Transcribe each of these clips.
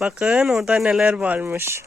Bakın orada neler varmış.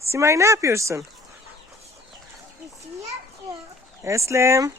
Simay ne yapıyorsun? Eslem.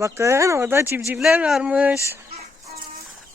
Bakın orada civcivler varmış.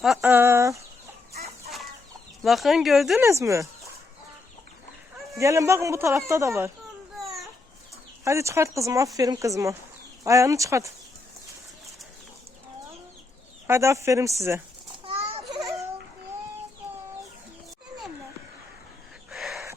Aa. Bakın gördünüz mü? Gelin bakın bu tarafta da var. Hadi çıkart kızım aferin kızıma. Ayağını çıkart. Hadi aferin size.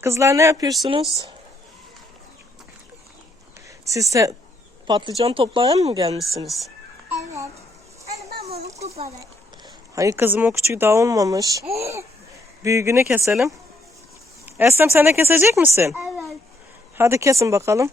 Kızlar ne yapıyorsunuz? Siz patlıcan toplayan mı gelmişsiniz? Evet. Anne ben bunu koparayım. Hayır kızım o küçük daha olmamış. Büyüğünü keselim. Eslem sen de kesecek misin? Evet. Hadi kesin bakalım.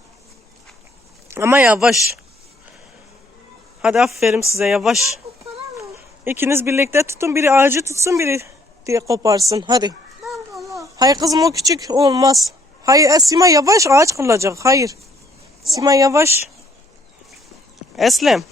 Ama yavaş. Hadi aferin size yavaş. İkiniz birlikte tutun. Biri ağacı tutsun biri diye koparsın. Hadi. Hayır kızım o küçük olmaz. Hayır e, Sima yavaş ağaç kırılacak. Hayır. Sima yavaş. Eslem.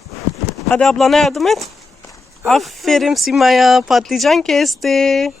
Hadi ablana yardım et. Aferin Sima'ya. Patlıcan kesti.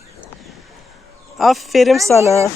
Aferin sana.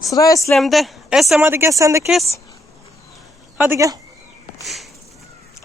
Sıra Eslem'de. Eslem hadi gel sen de kes. Hadi gel.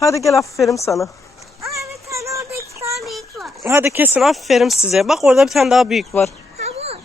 Hadi gel aferin sana. Aa bir tane orada iki tane büyük var. Hadi kesin aferin size. Bak orada bir tane daha büyük var. Tamam.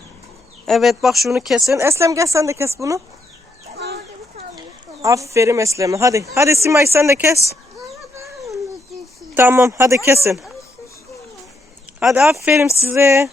Evet bak şunu kesin. Eslem gel sen de kes bunu. Var. Aferin Eslem'e. Hadi. Hadi Simay sen de kes. Tamam hadi kesin. Hadi aferin size.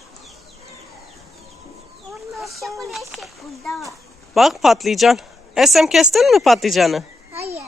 Burada var. Bak patlıcan. Eslem kestin mi patlıcanı? Hayır.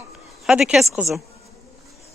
Hadi kes kızım.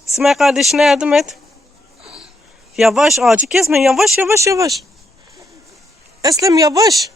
Simay kardeşine yardım et. Yavaş ağacı kesme. Yavaş yavaş yavaş. Eslem yavaş.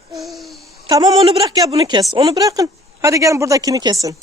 Tamam onu bırak gel bunu kes. Onu bırakın. Hadi gelin buradakini kesin.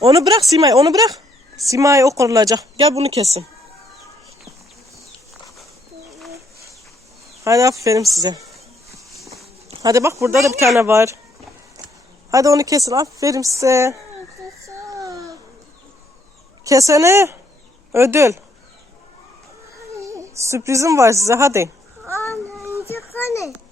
Onu bırak Simay onu bırak. Simay o kırılacak. Gel bunu kesin. Hadi aferin size. Hadi bak burada da bir tane var. Hadi onu kesin. Aferin size. Kesene ödül. Sürprizim var size hadi.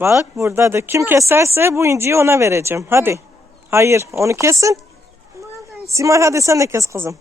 Bak burada da kim keserse bu inciyi ona vereceğim. Hadi. Hayır onu kesin. Simay hadi sen de kes kızım.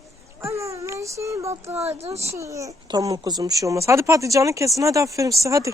Şey. Tamam kuzum bir şey olmaz. Hadi patlıcanı kesin hadi aferin size hadi.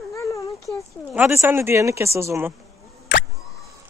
Ben onu kesmiyorum. Hadi sen de diğerini kes o zaman.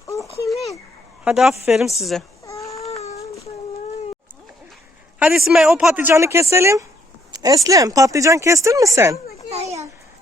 O kimin? Hadi aferin size. Hadi Simay o patlıcanı keselim. Eslem patlıcan kestin mi sen? Hayır.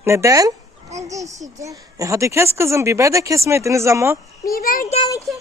Neden? Ben de işeceğim. E hadi kes kızım biber de kesmediniz ama. Biber ki.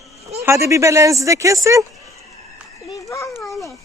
Hadi biberlerinizi de kesin. Biber hani.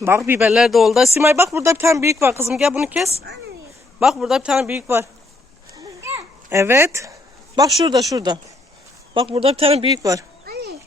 Bak biberler de oldu. Simay bak burada bir tane büyük var kızım gel bunu kes. Bak burada bir tane büyük var. burada. Evet. Bak şurada şurada. Bak burada bir tane büyük var. Hani.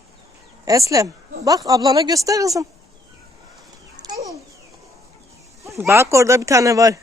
Eslem. Bak ablana göster kızım. Hani. Bak orada bir tane var.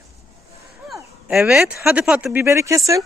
Evet. Hadi patlı biberi kesin.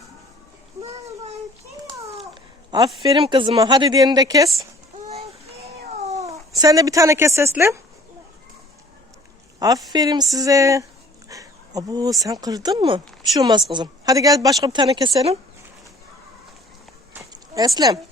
Aferin kızıma. Hadi diğerini de kes. Sen de bir tane kes Eslem. Aferin size. Abu sen kırdın mı? Bir şey olmaz kızım. Hadi gel başka bir tane keselim. Eslem.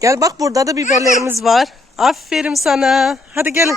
Gel bak burada da biberlerimiz var. Aferin sana. Hadi gelin.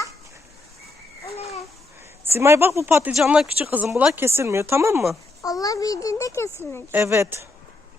Anne. Simay bak bu patlıcanlar küçük kızım. Bunlar kesilmiyor tamam mı? Allah bildiğinde kesinlikle. Evet.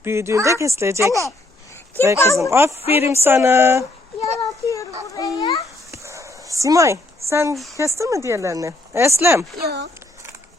Büyüdüğünde kesilecek. Anne. Ve kızım aferin sana. Yaratıyorum buraya. Simay sen kestin mi diğerlerini? Eslem. Yok.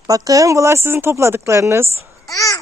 Bakın bunlar sizin topladıklarınız. Aa.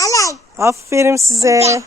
Alek. Aferin size.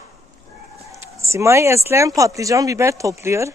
Simay Eslem patlıcan biber topluyor.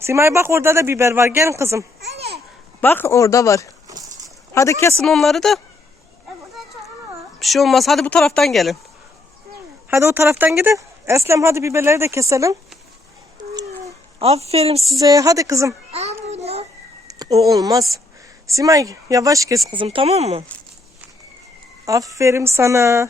Simay bak orada da biber var. Gelin kızım. Anne. Bak orada var. Hadi kesin onları da. E. Bir şey olmaz. Hadi bu taraftan gelin. Hadi o taraftan gidin. Eslem hadi biberleri de keselim. Aferin size. Hadi kızım. O olmaz. Simay yavaş kes kızım tamam mı? Aferin sana.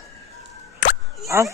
Af-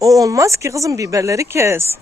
o olmaz ki kızım biberleri kes.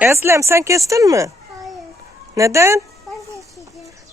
Eslem sen kestin mi? Hayır. Neden?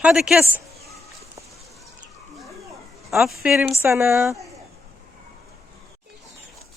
Hadi kes. Aferin sana.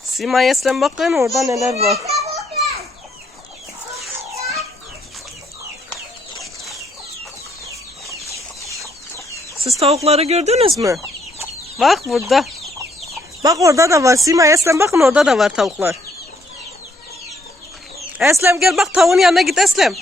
Simay Eslem bakın orada neler var. Siz tavukları gördünüz mü? Bak burada. Bak orada da var. Simay Eslem bakın orada da var tavuklar. Eslem gel bak tavuğun yanına git Eslem.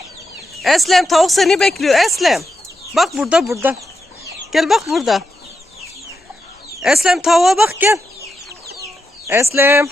Eslem tavuk seni bekliyor Eslem. Bak burada burada. Gel bak burada. Eslem tavuğa bak gel. Eslem.